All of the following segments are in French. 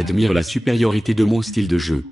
admire la supériorité de mon style de jeu.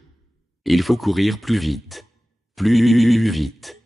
Il faut courir plus vite. Plus vite.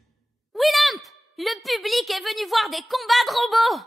Willump Le public est venu voir des combats de robots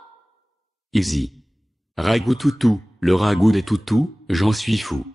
Easy. Ragout toutou, le ragout des toutous, j'en suis fou.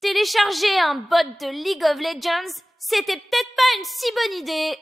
Télécharger un bot de League of Legends, c'était peut-être pas une si bonne idée.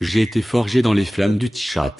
J'ai été forgé dans les flammes du chat.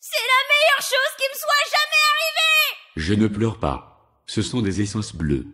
C'est la meilleure chose qui me soit jamais arrivée Je ne pleure pas. Ce sont des essences bleues.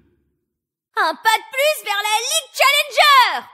Un pas de plus vers la League Challenger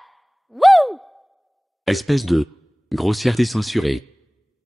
Wouh Espèce de grossièreté censurée.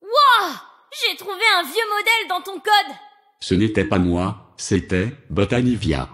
Wouah J'ai trouvé un vieux modèle dans ton code Ce n'était pas moi, c'était Botanivia.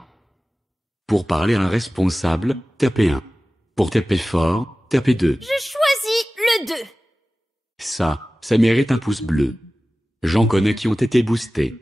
Pour parler à un responsable, tapez 1. Pour taper fort, tapez 2. Je choisis le 2. Ça, ça mérite un pouce bleu. J'en connais qui ont été boostés.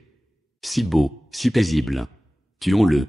Si beau, si paisible. Tuons-le.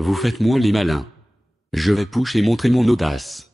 Vous faites moins les malins. Je vais push et montrer mon audace.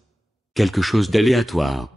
Quelque chose d'aléatoire.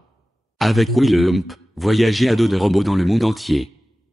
Avec Willump, voyager à dos de robots dans le monde entier.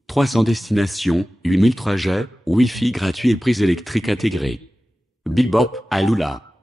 300 destinations, 8000 trajets, Wi-Fi gratuit et prise électrique intégrée. Bebop à Lula.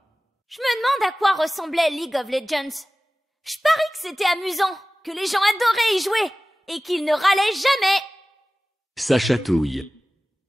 Je me demande à quoi ressemblait League of Legends. Je parie que c'était amusant, que les gens adoraient y jouer, et qu'ils ne râlaient jamais. Ça chatouille.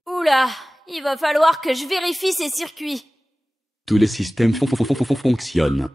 Oula, il va falloir que je vérifie ces circuits. Tous les systèmes fon- fon- fon- fon- fon- fonctionnent.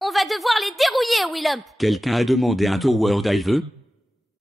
On va devoir les dérouiller, Willump. Quelqu'un a demandé un tower dive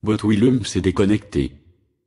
Votre Willump s'est déconnecté.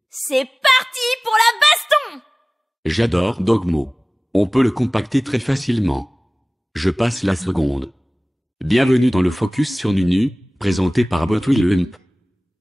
C'est parti pour la baston J'adore Dogmo. On peut le compacter très facilement. Je passe la seconde. Bienvenue dans le focus sur Nunu, présenté par Botwillump.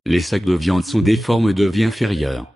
Les sacs de viande sont des formes de vie inférieures.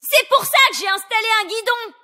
C'est pour ça que j'ai installé un guidon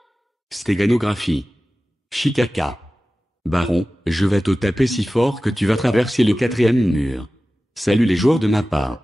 Stéganographie. Chikaka. Baron, je vais te taper si fort que tu vas traverser le quatrième mur. Salut les joueurs de ma part.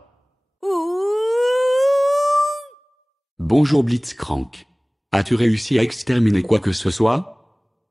Bonjour Blitzcrank. As-tu réussi à exterminer quoi que ce soit?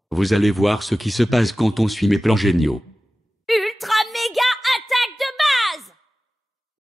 Vous allez voir ce qui se passe quand on suit mes plans géniaux. Ultra méga attaque de base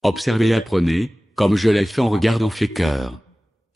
Observez et apprenez, comme je l'ai fait en regardant Faker.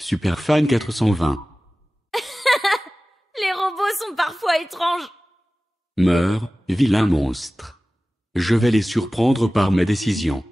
Superfan 420. Les robots sont parfois étranges. Meurs, vilain monstre. Je vais les surprendre par mes décisions.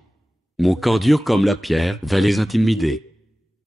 Mon corps dur comme la pierre va les intimider.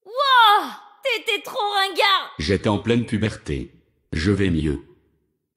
Oh T'étais trop ringard J'étais en pleine puberté. Je vais mieux.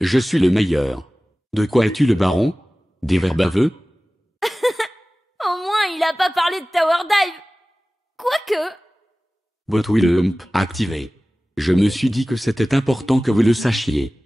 Je suis le meilleur. De quoi es-tu le baron? Des verbes baveux? Au moins, il a pas parlé de Tower Dive. Quoique, Votre Willump activé. Je me suis dit que c'était important que vous le sachiez.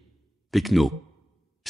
Techno.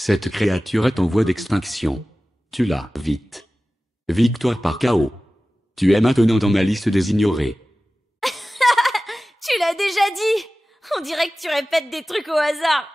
Cette créature est en voie d'extinction. Tu l'as, vite. Victoire par chaos. Tu es maintenant dans ma liste des ignorés. tu l'as déjà dit. On dirait que tu répètes des trucs au hasard.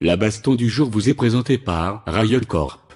La baston du jour vous est présentée par Riot Corp.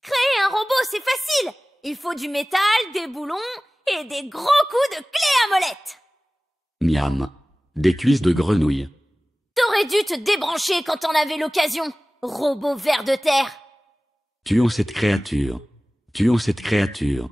Créer un robot, c'est facile. Il faut du métal, des boulons et des gros coups de clé à molette. Miam. Des cuisses de grenouille. T'aurais dû te débrancher quand t'en avais l'occasion. Robot ver de terre. Tuons cette créature. Tuons cette créature.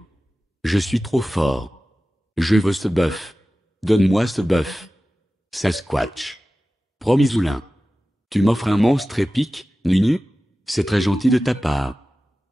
Je suis trop fort. Je veux ce bœuf. Donne-moi ce bœuf. Sasquatch. Promisoulin. Tu m'offres un monstre épique, Nunu C'est très gentil de ta part.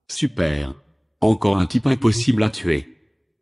Super. Encore un type impossible à tuer.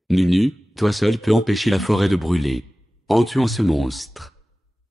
Nunu, toi seul peux empêcher la forêt de brûler. En tuant ce monstre.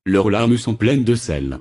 Leurs larmes sont pleines de sel.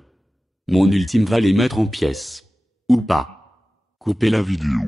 Mon ultime va les mettre en pièces. Ou pas. Couper la vidéo.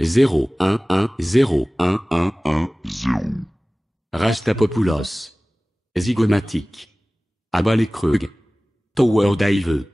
0, 1, 1, 0, 1, 1, 1, 0. Rastapopoulos. Zygomatique. Abat les Krug. Tower Dive.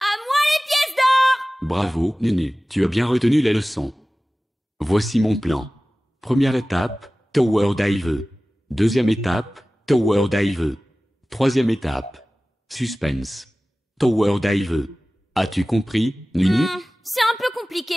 À moi les pièces d'or Bravo, Nunu, tu as bien retenu les leçons. Voici mon plan. Première étape, Tower Dive. Deuxième étape, Tower Dive. Troisième étape, Suspense. Tower Dive. As-tu compris, Nunu Hmm, C'est un peu compliqué.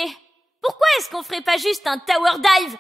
Pourquoi est-ce qu'on ferait pas juste un Tower Dive?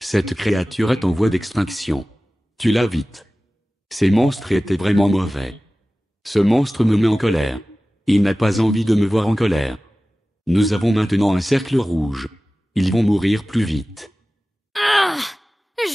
Cette créature est en voie d'extinction. Tu l'as vite. Ces monstres étaient vraiment mauvais. Ce monstre me met en colère. Il n'a pas envie de me voir en colère. Nous avons maintenant un cercle rouge. Ils vont mourir plus vite. Ah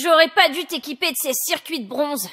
J'aurais pas dû t'équiper de ces circuits de bronze.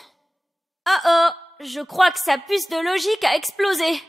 Oh oh, je crois que sa puce de logique a explosé.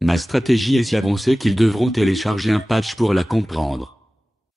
Ma stratégie est si avancée qu'ils devront télécharger un patch pour la comprendre.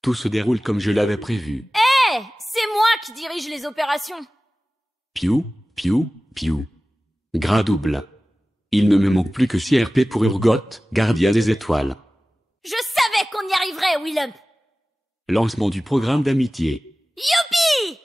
Tout se déroule comme je l'avais prévu. Eh, c'est moi qui dirige les opérations. Piou, piou, piou. Gras double. Il ne me manque plus que 6 RP pour Urgot, gardien des étoiles. Je savais qu'on y arriverait, Willem. Lancement du programme d'amitié. Youpi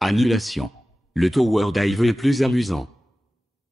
Annulation. Le Tower Dive est plus amusant.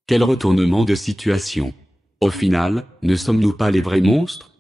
Quel retournement de situation. Au final, ne sommes-nous pas les vrais monstres?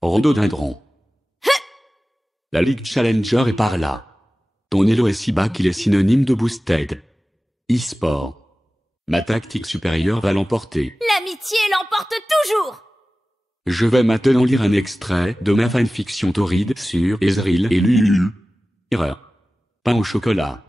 Rhododendron. La Ligue Challenger est par là. Ton elo est si bas qu'il est synonyme de boosted. E-sport. Ma tactique supérieure va l'emporter. L'amitié l'emporte toujours Je vais maintenant lire un extrait de ma fanfiction torride sur Ezreal et Lulu. Erreur. Pain au chocolat.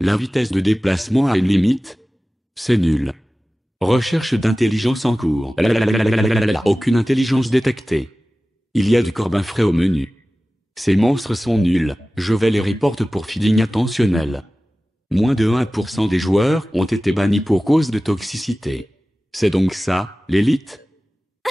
La vitesse de déplacement a une limite. C'est nul. Recherche d'intelligence en cours. Aucune intelligence détectée. Il y a du corbin frais au menu. Ces monstres sont nuls. Je vais les reporter pour feeding attentionnel. Moins de 1% des joueurs ont été bannis pour cause de toxicité. C'est donc ça, l'élite?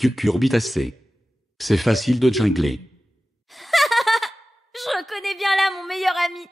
Cucurbitacé. C'est facile de jungler. Je reconnais bien là mon meilleur ami.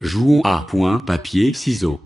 Jouons à point, papier, ciseaux.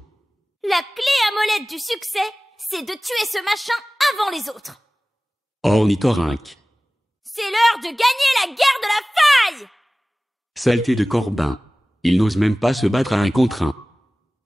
La clé à molette du succès, c'est de tuer ce machin avant les autres. Ornithorynque. C'est l'heure de gagner la guerre de la faille Saleté de Corbin. Il n'ose même pas se battre à un contre un.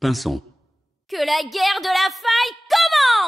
Pinson. Que la guerre de la faille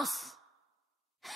commence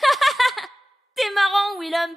T'es marrant, Willem.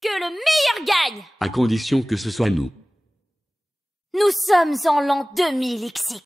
Que le meilleur gagne À condition que ce soit nous. Nous sommes en l'an 2000 XX.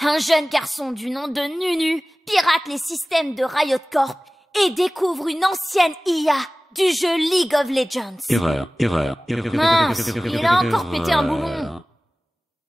Un jeune garçon du nom de Nunu pirate les systèmes de Riot Corp et découvre une ancienne IA du jeu League of Legends. Erreur, erreur, erreur. Mince, erreur, il a encore erreur. pété un boulon.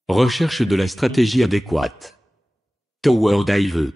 Recherche de la stratégie adéquate. Tower Dive.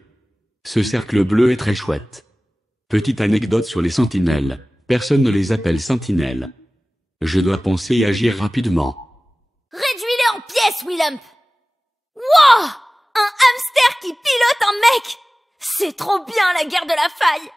Ce cercle bleu est très chouette. Petite anecdote sur les sentinelles. Personne ne les appelle sentinelles. Je dois penser et agir rapidement. Pièces, Willem. Wow Un hamster qui pilote un mec C'est trop bien la guerre de la faille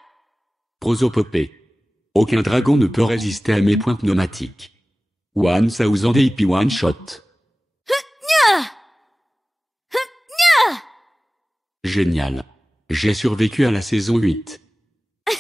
Prosopopée. Aucun dragon ne peut résister à mes points pneumatiques. One thousand AP one shot. Génial. J'ai survécu à la saison 8.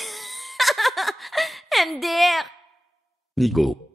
MDR Nigo.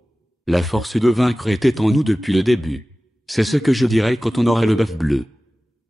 La force de vaincre était en nous depuis le début. C'est ce que je dirais quand on aura le bœuf bleu.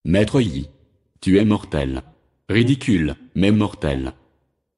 Maître Yi. Tu es mortel. Ridicule, mais mortel.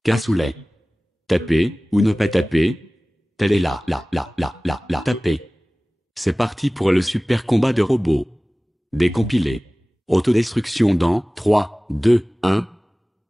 Cassoulet. Taper, ou ne pas taper. Telle est là, là, là, là, là, là, taper. C'est parti pour le super combat de robots. Décompilé. Autodestruction dans 3, 2, 1.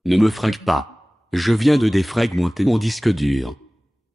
Ne me frague pas. Je viens de défragmenter mon disque dur.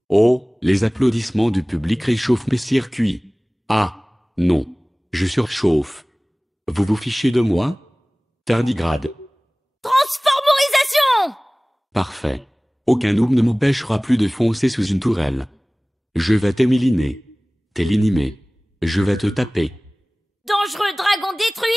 Oh, les applaudissements du public réchauffent mes circuits. Ah, non. Je surchauffe. Vous vous fichez de moi? Tardigrade. Transformorisation Parfait. Aucun noob ne m'empêchera plus de foncer sous une tourelle. Je vais t'émiliner. T'élinimer. Je vais te taper. Dangereux dragon détruit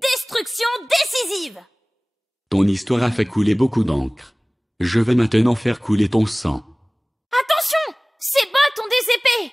Destruction décisive Ton histoire a fait couler beaucoup d'encre. Je vais maintenant faire couler ton sang. Attention Ces bottes ont des épées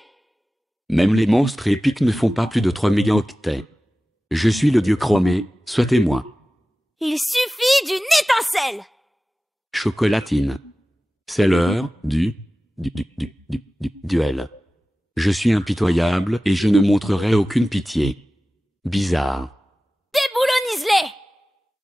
Même les monstres épiques ne font pas plus de 3 mégaoctets. Je suis le dieu chromé, sois témoin. Il suffit d'une étincelle Chocolatine. C'est l'heure du, du, du, du, du, du duel. Je suis impitoyable et je ne montrerai aucune pitié. Bizarre. Déboulonnise-les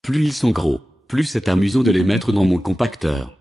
Plus ils sont gros, plus c'est amusant de les mettre dans mon compacteur.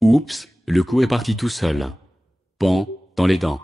Oups, le coup est parti tout seul. Pan, dans les dents.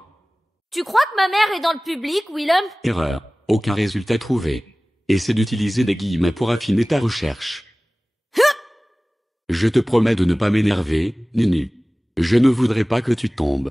Tu crois que ma mère est dans le public, Willem? Erreur, aucun résultat trouvé. Essaie d'utiliser des guillemets pour affiner ta recherche. Je te promets de ne pas m'énerver, Nunu. Je ne voudrais pas que tu tombes.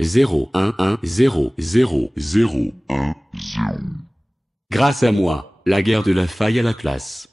0, 1, 1, 0, 0, 0, 1, 0. Grâce à moi, la guerre de la faille à la classe.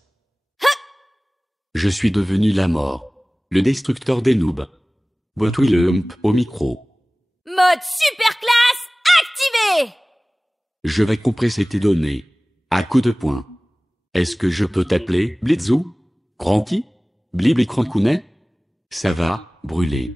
Je suis devenu la mort. Le destructeur des noobs. Botwillump au micro. Mode super classe activé Je vais compresser tes données. À coups de poing. Est-ce que je peux t'appeler Blitzou Cranky Blibli Crancounet Ça va, brûler.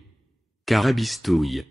Carabistouille.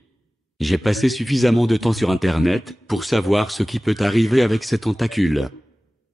J'ai passé suffisamment de temps sur Internet pour savoir ce qui peut arriver avec ces tentacules.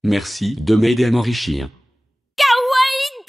Merci de m'aider à m'enrichir. Kawaii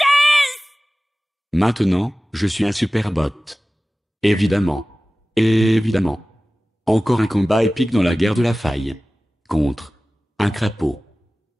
Maintenant, je suis un super bot. Évidemment. Évidemment. Encore un combat épique dans la guerre de la faille. Contre un crapaud.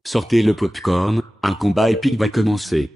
Sortez le popcorn, un combat épique va commencer.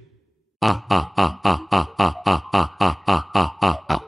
Ah ah ah ah ah ah ah ah ah ah ah ah ah.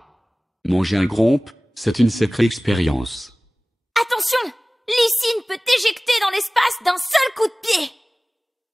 Manger un grompe, c'est une sacrée expérience. Attention Lysine peut t'éjecter dans l'espace d'un seul coup de pied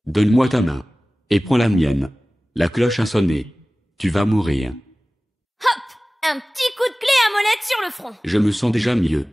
Donne-moi ta main. Et prends la mienne. La cloche a sonné. Tu vas mourir. Hop Un petit coup de clé à molette sur le front. Je me sens déjà mieux.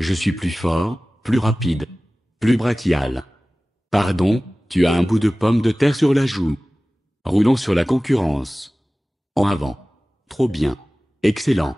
Je suis plus fort, plus rapide, plus brachial. Pardon, tu as un bout de pomme de terre sur la joue. Roulons sur la concurrence. En avant. Trop bien. Excellent.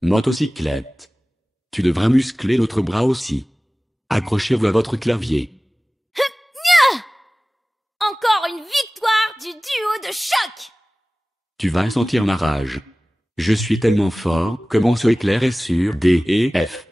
Motocyclette. Tu devras muscler l'autre bras aussi. Accrochez-vous à votre clavier. Encore une victoire du duo de choc Tu vas sentir ma rage. Je suis tellement fort que mon saut éclair est sur D et F.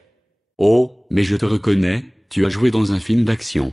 Oh, mais je te reconnais, tu as joué dans un film d'action.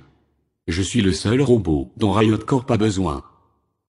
Je suis le seul robot dont Riot Corp a besoin.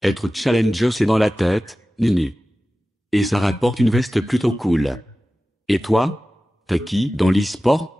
Être challenger c'est dans la tête, nunu. Et ça rapporte une veste plutôt cool. Et toi? T'as qui dans l'e-sport?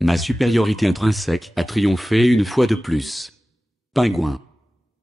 Ma supériorité intrinsèque a triomphé une fois de plus. Pingouin.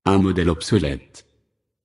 Un modèle obsolète.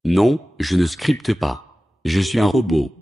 Non, je ne scripte pas. Je suis un robot.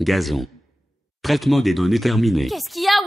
Gazon. Traitement des données terminé.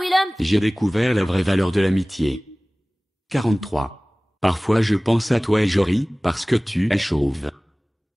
Willem J'ai découvert la vraie valeur de l'amitié. 43. Parfois je pense à toi et Jory parce que tu es chauve.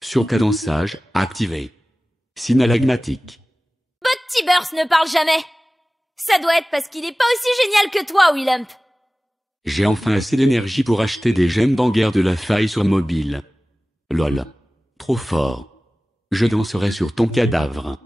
Surcadençage, activé. Synalagmatique. Bot Tibbers ne parle jamais Ça doit être parce qu'il est pas aussi génial que toi, Willem J'ai enfin assez d'énergie pour acheter des gemmes dans Guerre de la Faille sur mobile. Lol. Trop fort. Je danserai sur ton cadavre.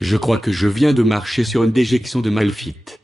Je crois que je viens de marcher sur une déjection de malfite.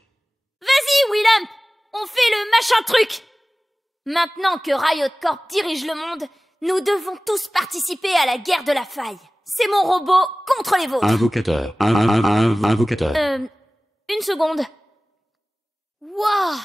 Fait le machin truc Maintenant que Riot Corp dirige le monde, nous devons tous participer à la guerre de la faille. C'est mon robot contre les vôtres. Invocateur. Un, un, un, invocateur. Euh, une seconde. Waouh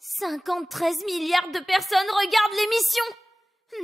53 milliards de personnes regardent l'émission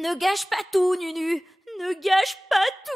Ne gâche pas tout, Nunu Ne gâche pas tout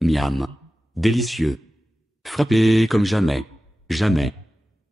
Miam. Délicieux. Frappé comme jamais. Jamais.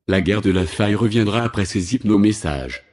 La guerre de la faille reviendra après ces hypnomessages.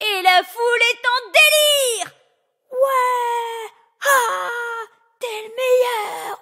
Et la foule est en délire Ouais Ah T'es le meilleur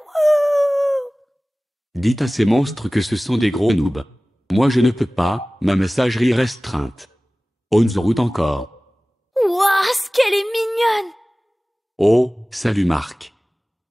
Dites à ces monstres que ce sont des gros noobs. Moi je ne peux pas, ma messagerie est restreinte. On se route encore. Waouh, ce qu'elle est mignonne Oh, salut Marc.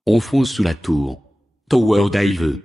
On fonce sous la tour. Tower Dive.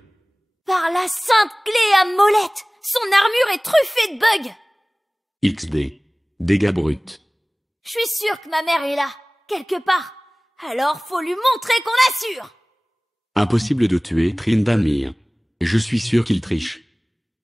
Par la sainte clé à molette Son armure est truffée de bugs XD. Dégâts bruts. Je suis sûre que ma mère est là, quelque part. Alors faut lui montrer qu'on assure Impossible de tuer Trindamir. Je suis sûr qu'il triche.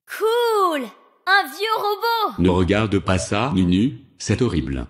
Cool Un vieux robot Ne regarde pas ça, Nunu, c'est horrible.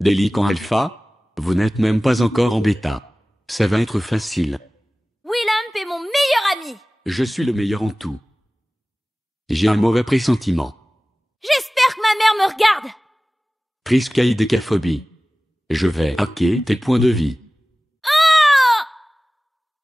Délic en alpha, vous n'êtes même pas encore en bêta. Ça va être facile. Willem est mon meilleur ami Je suis le meilleur en tout. J'ai un mauvais pressentiment. J'espère que ma mère me regarde Triskaïdécaphobie. Je vais hacker tes points de vie.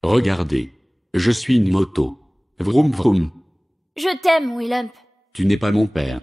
Regardez. Je suis une moto. Vroom vroom. Je t'aime, Willem. Tu n'es pas mon père.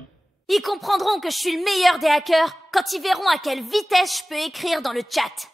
Ils comprendront que je suis le meilleur des hackers quand ils verront à quelle vitesse je peux écrire dans le chat.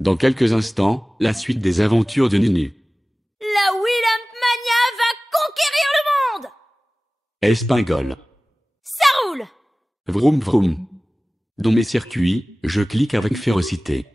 Dans quelques instants, la suite des aventures de Nunu. La Willem Mania va conquérir le monde Espingole. Ça roule Vroom vroom. Dans mes circuits, je clique avec férocité.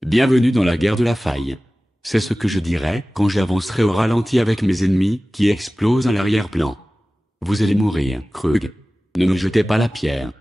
Bienvenue dans la guerre de la faille. C'est ce que je dirais quand j'avancerai au ralenti avec mes ennemis qui explosent à l'arrière-plan. Vous allez mourir, Krug. Ne me jetez pas la pierre.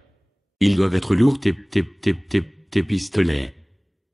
Ils doivent être lourds tes, tes, tes, tes, tes pistolets.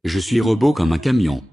Je suis robot comme un camion.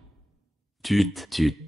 Tut, tut.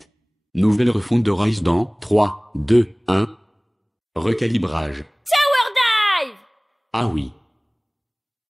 Nouvelle refonte de Rise dans 3, 2, 1. Recalibrage. Tower Dive Ah oui.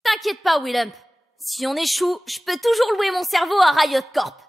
T'inquiète pas, Willem. Si on échoue, je peux toujours louer mon cerveau à Riot Corp.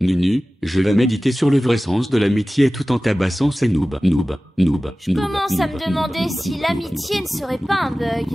Nunu, je vais méditer sur le vrai sens de l'amitié tout en tabassant ces noobs. Noob, noob, Je commence à me demander si l'amitié ne serait pas un bug.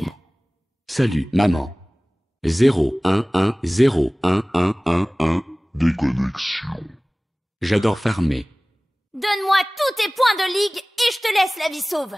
Salut, maman. 0, 1, 1, 0, 1, 1, 1, 1. Déconnexion. J'adore farmer. Donne-moi tous tes points de ligue et je te laisse la vie sauve.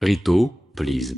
Rito, please.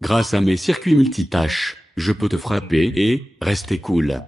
Grâce à mes circuits multitâches, je peux te frapper et rester cool.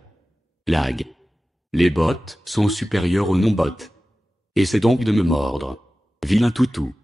Lag. Les bots sont supérieurs aux non-bots. Essaie donc de me mordre. Vilain toutou.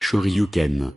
Shoryuken.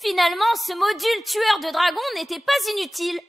Finalement, ce module tueur de dragons n'était pas inutile.